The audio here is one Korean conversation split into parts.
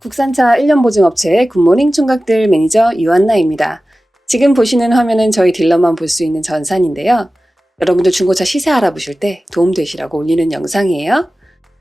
국산차 1년 보증업체 굿모닝 총각들 매니저 유한나입니다. 지금 보시는 화면은 저희 딜러만 볼 수 있는 전산인데요. 여러분들 중고차 시세 알아보실 때 도움되시라고 올리는 영상이에요.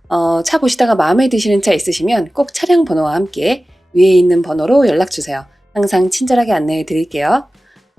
어, 차 보시다가 마음에 드시는 차 있으시면 꼭 차량 번호와 함께 위에 있는 번호로 연락 주세요. 항상 친절하게 안내해 드릴게요.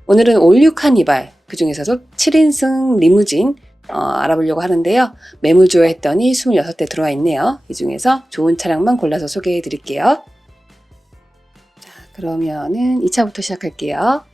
오늘은 올류 카니발, 그 중에서도 7인승 리무진 어, 알아보려고 하는데요. 매물주어 했더니 26대 들어와 있네요. 이 중에서 좋은 차량만 골라서 소개해 드릴게요. 자, 그러면은 2차부터 시작할게요.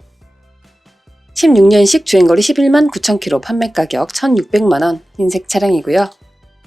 16년식 주행거리 11만 9천 킬로 판매 가격 1,600만 원 흰색 차량이고요.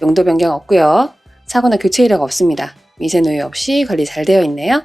용도 변경 없고요. 사고나 교체 이력 없습니다. 미세 누유 없이 관리 잘 되어 있네요.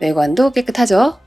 외관도 깨끗하죠?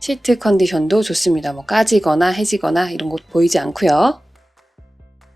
시트 컨디션도 좋습니다. 뭐 까지거나 해지거나 이런 곳 보이지 않고요.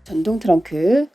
전동 트렁크,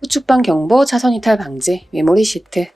후측방 경보, 차선 이탈 방지, 메모리 시트,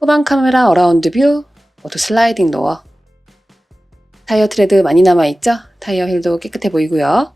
후방 카메라 어라운드 뷰, 오토 슬라이딩 도어, 타이어 트레드 많이 남아있죠? 타이어 힐도 깨끗해 보이고요.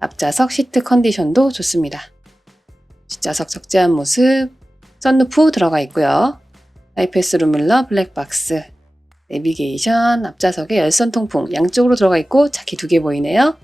앞좌석 시트 컨디션도 좋습니다. 뒷좌석 적재한 모습, 썬루프 들어가 있고요. 아이패스 룸밀러 블랙박스, 내비게이션, 앞좌석에 열선 통풍 양쪽으로 들어가 있고 차키 두 개 보이네요.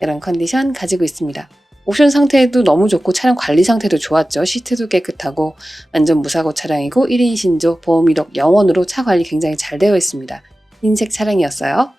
이런 컨디션 가지고 있습니다. 옵션 상태도 너무 좋고 차량 관리 상태도 좋았죠. 시트도 깨끗하고 완전 무사고 차량이고 1인 신조 보험 이력 영원으로 차 관리 굉장히 잘 되어 있습니다. 흰색 차량이었어요.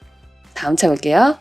다음 차 볼게요.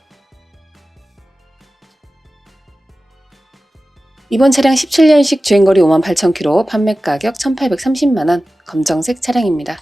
이번 차량 17년식 주행거리 58,000km, 판매 가격 1,830만원, 검정색 차량입니다.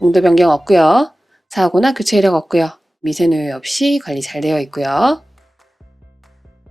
용도 변경 없고요. 사고나 교체 이력 없고요. 미세 누유 없이 관리 잘 되어 있고요.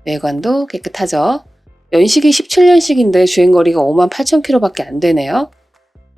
외관도 깨끗하죠. 연식이 17년식인데 주행거리가 58,000km밖에 안 되네요.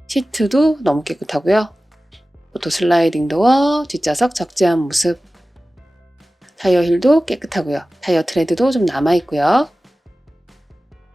시트도 너무 깨끗하고요. 오토 슬라이딩 도어, 뒷좌석 적재한 모습. 타이어 힐도 깨끗하고요. 타이어 트레드도 좀 남아있고요.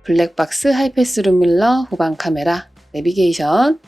블랙박스 하이패스 룸밀러, 후방 카메라, 내비게이션,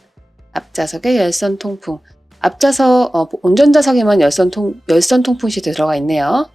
앞좌석에 열선 통풍. 앞좌석, 어, 운전자석에만 열선 통, 열선 통풍 시트 들어가 있네요.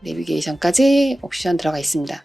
내비게이션까지 옵션 들어가 있습니다.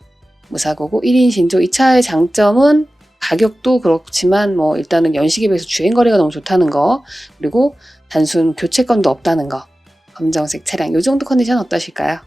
무사고고 1인 신조 이 차의 장점은 가격도 그렇지만 뭐 일단은 연식에 비해서 주행거리가 너무 좋다는 거 그리고 단순 교체건도 없다는 거 검정색 차량 이 정도 컨디션 어떠실까요?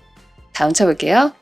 다음 차 볼게요.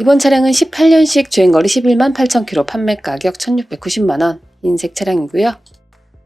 이번 차량은 18년식 주행거리 11만 8천 킬로 판매 가격 1,690만 원 흰색 차량이고요.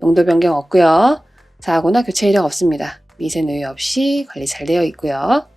용도 변경 없고요. 사고나 교체 이력 없습니다. 미세 누유 없이 관리 잘 되어 있고요.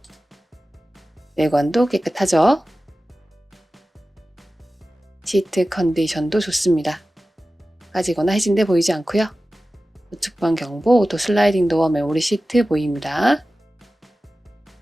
외관도 깨끗하죠. 시트 컨디션도 좋습니다. 까지거나 해진데 보이지 않고요. 우측방 경보, 오토 슬라이딩 도어 메모리 시트 보입니다.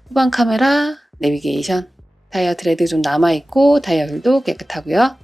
후방 카메라, 내비게이션, 타이어 트레드 좀 남아있고 휠도 깨끗하고요.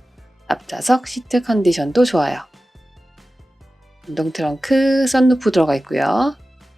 앞좌석 시트 컨디션도 좋아요. 운동 트렁크, 썬루프 들어가 있고요.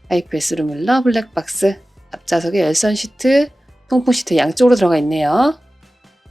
아이패스 룸밀러 블랙박스, 앞좌석에 열선 시트, 통풍 시트 양쪽으로 들어가 있네요.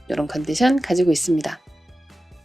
이런 컨디션 가지고 있습니다.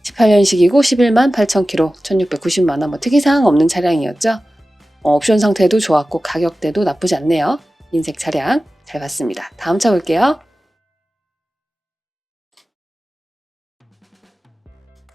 18년식이고 11만 8천 킬로, 1690만 원, 뭐 특이사항 없는 차량이었죠. 어, 옵션 상태도 좋았고 가격대도 나쁘지 않네요. 흰색 차량 잘 봤습니다. 다음 차 볼게요.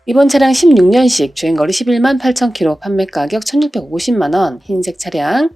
이번 차량 16년식 주행거리 11만 8천 킬로, 판매 가격 1650만 원, 흰색 차량.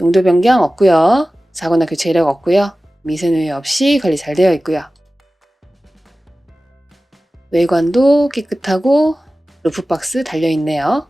용도 변경 없고요. 사고나 교체 이력 없고요. 미세 누유 없이 관리 잘 되어 있고요. 외관도 깨끗하고 루프박스 달려있네요.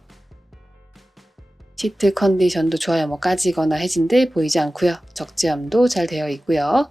시트 컨디션도 좋아요. 뭐 까지거나 해진데 보이지 않고요. 적재함도 잘 되어 있고요.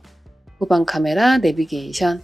후방 카메라, 내비게이션,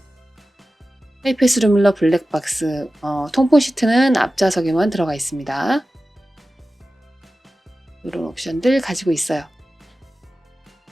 하이패스 룸밀러 블랙박스, 어, 통풍 시트는 앞좌석에만 들어가 있습니다. 이런 옵션들 가지고 있어요.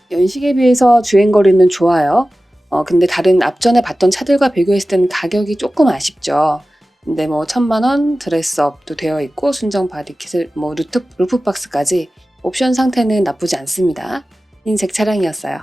연식에 비해서 주행거리는 좋아요. 어, 근데 다른 앞전에 봤던 차들과 비교했을 때는 가격이 조금 아쉽죠. 근데 뭐 천만 원 드레스업도 되어 있고 순정 바디킷을 뭐 루트 루프박스까지 옵션 상태는 나쁘지 않습니다. 흰색 차량이었어요.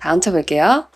다음 차 볼게요.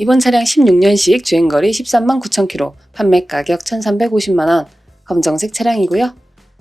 이번 차량 16년식 주행거리 13만 9천 킬로, 판매 가격 1,350만 원, 검정색 차량이고요.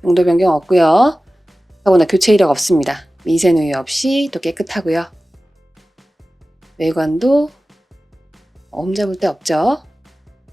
용도 변경 없고요. 사고나 교체 이력 없습니다. 미세 누유 없이 또 깨끗하고요. 외관도 옴잡을 데 없죠.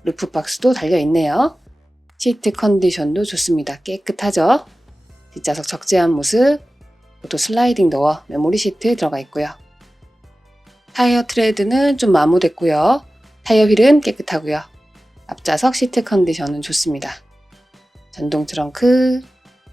루프 박스도 달려 있네요. 시트 컨디션도 좋습니다. 깨끗하죠. 뒷좌석 적재한 모습, 오토 슬라이딩 도어, 메모리 시트 들어가 있고요. 타이어 트레드는 좀 마모됐고요. 타이어 휠은 깨끗하고요. 앞좌석 시트 컨디션은 좋습니다. 전동 트렁크,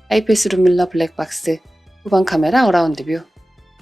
하이패스 룸밀러 블랙박스, 후방 카메라 어라운드 뷰,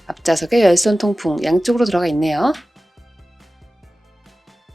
앞좌석에 열선 통풍 양쪽으로 들어가 있네요.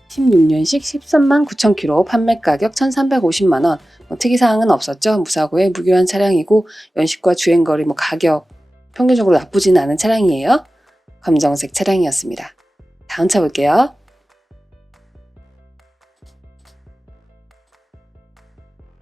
16년식 13만 9천 킬로 판매 가격 1,350만 원. 뭐 특이사항은 없었죠. 무사고에 무교한 차량이고 연식과 주행거리 뭐 가격 평균적으로 나쁘지는 않은 차량이에요. 검정색 차량이었습니다. 다음 차 볼게요.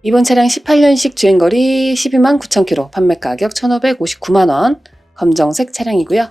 이번 차량 18년식 주행거리 12만 9천 킬로 판매 가격 1,559만 원. 검정색 차량이고요.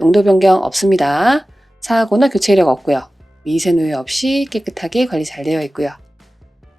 용도 변경 없습니다. 사고나 교체 이력 없고요. 미세 누유 없이 깨끗하게 관리 잘 되어 있고요.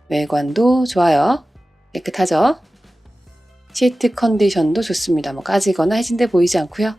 외관도 좋아요. 깨끗하죠? 시트 컨디션도 좋습니다. 뭐 까지거나 해진돼 보이지 않고요.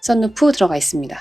썬루프 들어가 있습니다.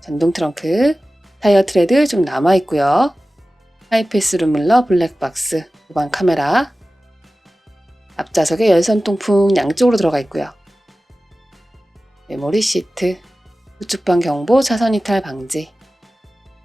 전동 트렁크, 타이어 트레드 좀 남아 있고요. 하이패스 룸밀러 블랙박스, 후방 카메라, 앞좌석에 열선 통풍 양쪽으로 들어가 있고요. 메모리 시트, 우측방 경보, 차선 이탈 방지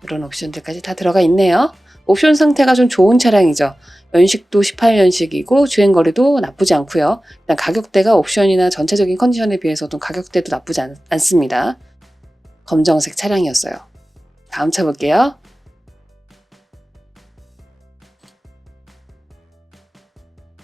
이런 옵션들까지 다 들어가 있네요. 옵션 상태가 좀 좋은 차량이죠. 연식도 18년식이고 주행거리도 나쁘지 않고요. 일단 가격대가 옵션이나 전체적인 컨디션에 비해서도 가격대도 나쁘지 않, 않습니다. 검정색 차량이었어요. 다음 차 볼게요.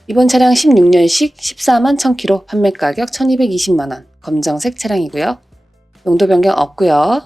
이번 차량 16년식 14만 1000km 판매 가격 1220만원 검정색 차량이고요. 용도 변경 없고요.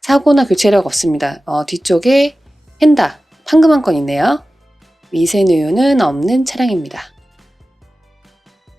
사고나 교체력 없습니다. 어, 뒤쪽에 헨다 판금 한 건 있네요. 미세 누유는 없는 차량입니다.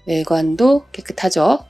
외관도 깨끗하죠.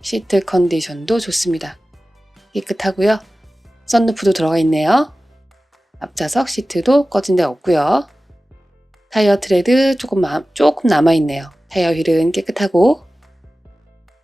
시트 컨디션도 좋습니다. 깨끗하고요. 썬루프도 들어가 있네요. 앞좌석 시트도 꺼진 데 없고요. 타이어 트레드 조금, 마, 조금 남아있네요. 타이어 휠은 깨끗하고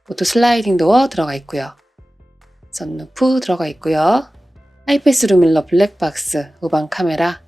오토 슬라이딩 도어 들어가 있고요. 썬루프 들어가 있고요. 하이패스 룸밀러 블랙박스, 후방 카메라,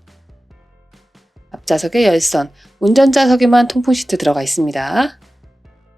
앞좌석에 열선, 운전자석에만 통풍 시트 들어가 있습니다.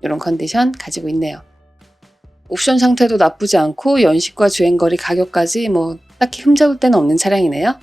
이런 컨디션 가지고 있네요. 옵션 상태도 나쁘지 않고 연식과 주행거리 가격까지 뭐 딱히 흠잡을 데는 없는 차량이네요.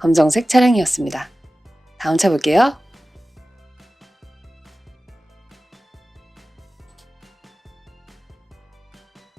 검정색 차량이었습니다. 다음 차 볼게요.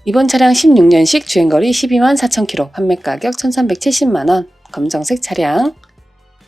이번 차량 16년식 주행거리 12만 4천 킬로 판매 가격 1,370만 원 검정색 차량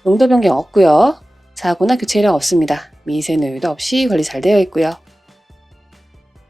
용도 변경 없고요. 사고나 교체 이력 없습니다. 미세 누유도 없이 관리 잘 되어 있고요.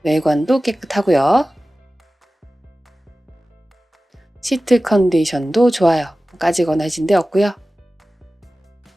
외관도 깨끗하고요. 시트 컨디션도 좋아요. 까지거나 해진 데 없고요.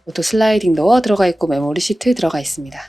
오토 슬라이딩 도어 들어가 있고 메모리 시트 들어가 있습니다.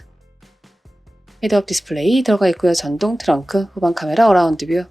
헤드업 디스플레이 들어가 있고요. 전동 트렁크, 후방 카메라 어라운드 뷰.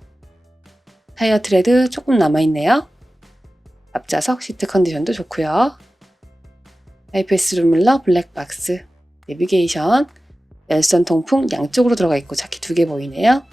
타이어 트레드 조금 남아있네요. 앞좌석 시트 컨디션도 좋고요. 하이패스 룸밀러 블랙박스, 내비게이션, 열선 통풍 양쪽으로 들어가 있고 차키 두 개 보이네요.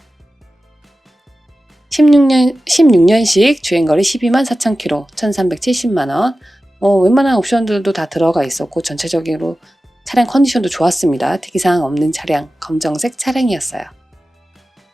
16년, 16년식 주행거리 12만 4천 킬로, 1370만원. 어, 웬만한 옵션들도 다 들어가 있었고, 전체적으로 차량 컨디션도 좋았습니다. 특이사항 없는 차량, 검정색 차량이었어요.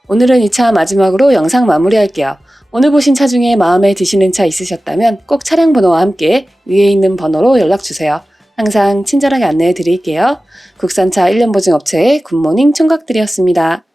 오늘은 이 차 마지막으로 영상 마무리할게요. 오늘 보신 차 중에 마음에 드시는 차 있으셨다면 꼭 차량 번호와 함께 위에 있는 번호로 연락주세요. 항상 친절하게 안내해 드릴게요. 국산차 1년 보증 업체의 굿모닝 총각들이었습니다.